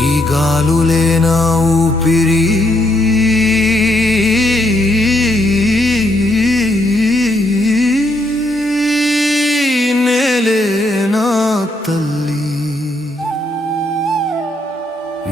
ఈ గాలులే నా ఊపిరి. నేలేనా తల్లి.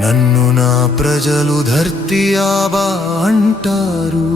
నన్ను నా ప్రజలు ధర్తి ఆబా అంటారు.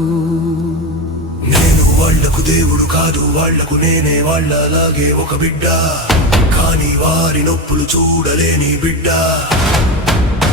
నేను వాళ్ళకు దేవుడు కాదు వాళ్ళకు నేనే వాళ్ళలాగే ఒక బిడ్డ. కాని వారి నొప్పులు చూడలేని బిడ్డ.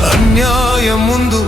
అన్యాయం ముందు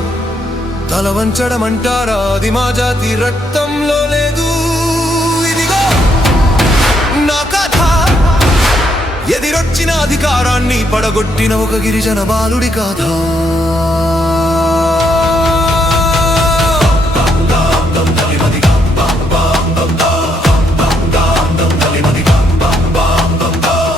తల వంచడం అంటారా అది మా జాతి రక్తంలో లేదు. ఇదిగో నా కథ. ఎదిరొచ్చిన అధికారాన్ని పడగొట్టిన ఒక గిరిజన బాలుడి కథ.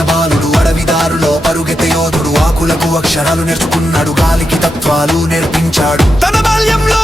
ఊదుకునే బాలుడు అడవిదారులో పరుగెత్తే యోధుడు ఆకులకు అక్షరాలు నేర్చుకున్నాడు గాలికి తత్వాలు నేర్పించాడు. తన బాల్యంలో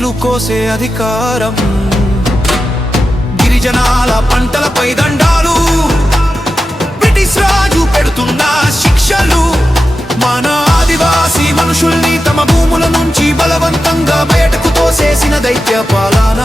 చెట్లు కోసే అధికారం. గిరిజనాల పంటలపై దండాలు. బ్రిటిష్ రాజు పెడుతున్న శిక్షలు. మన ఆదివాసీ మనుషుల్ని తమ భూముల నుంచి బలవంతంగా బయటకు తోసేసిన దైత్య పాలన.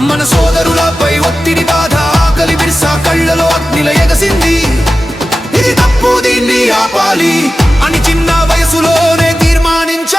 మన సోదరులపై ఒత్తిడి బాధ ఆకలి బిర్సా కళ్ళలో అగ్నిల ఎగసింది. ఇది తప్పు దీన్ని ఆపాలి. అని చిన్న వయసులోనే తీర్మానించ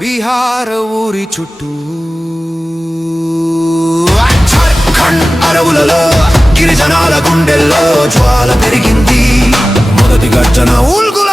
బీహార్ ఊరి చుట్టూ. జార్ఖండ్ అడవులలో గిరిజనాల గుండెల్లో జ్వాల పెరిగింది. మొదటి గర్జన ఉల్గులాన్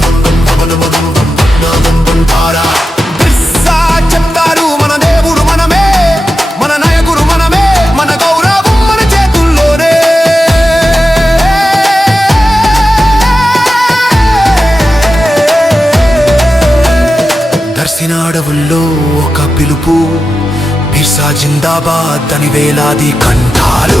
జిందాబాద్ అని వేలాది కంఠాలు.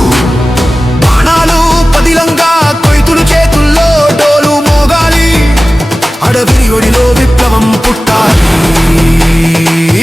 బాణాలు పదిలంగా కొయ్తులు చేతుల్లో డోలు మోగాలి. అడవి ఒడిలో విప్లవం పుట్టాలి.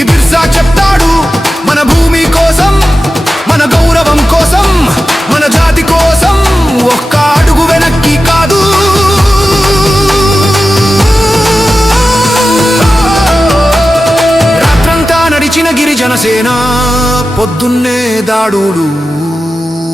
బిర్సా చెప్తాడు మన భూమి కోసం మన గౌరవం కోసం మన జాతి కోసం ఒక్క అడుగు వెనక్కి కాదు. రాత్రంతా నడిచిన గిరిజన సేనా పొద్దున్నే దాడు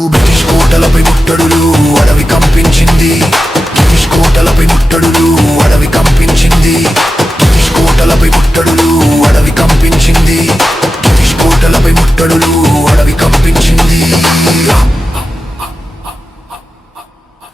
బ్రిటిష్ కోటలపై ముట్టడులు అడవి కంపించింది. బ్రిటిష్ కోటలపై ముట్టడులు అడవి కంపించింది. బ్రిటిష్ కోటలపై ముట్టడులు అడవి కంపించింది. బ్రిటిష్ కోటలపై ముట్టడులు అడవి కంపించింది.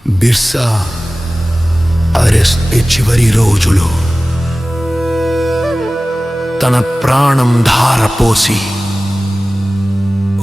బిర్సా అరెస్ట్ చివరి రోజులు. తన ప్రాణం ధారపోసి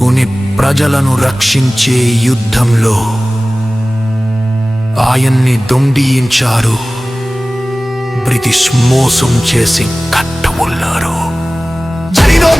దేవుని ప్రజలను రక్షించే యుద్ధంలో ఆయన్ని దొండియించారు. బ్రిటిష్ మోసం చేసి కట్టమున్నారు చలిలో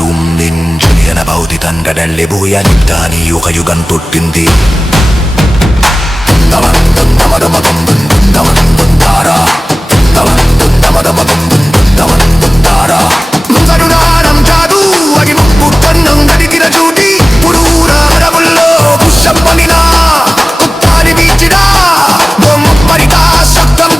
యుగముందిన్ జునియన భౌతి తన్ కడళ్ళి భూయ నిద్దాని యుగ యుగం పుట్టింది తమదం తమదమదం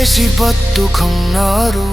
చేసి బతుకున్నారు.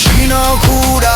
చీనా కూడా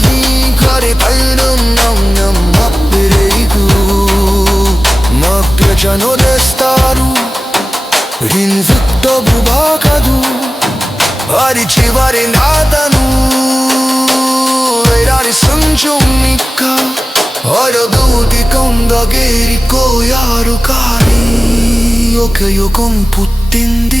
ఒక యుగం పుట్టింది.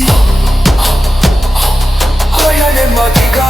నెమ్మదిగా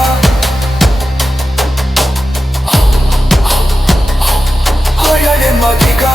నెమ్మదిగా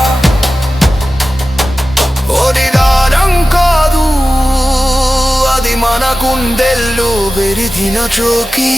ఒరిదారం కాదు అది మన గుండెల్లో వెరిదిన చోకీ.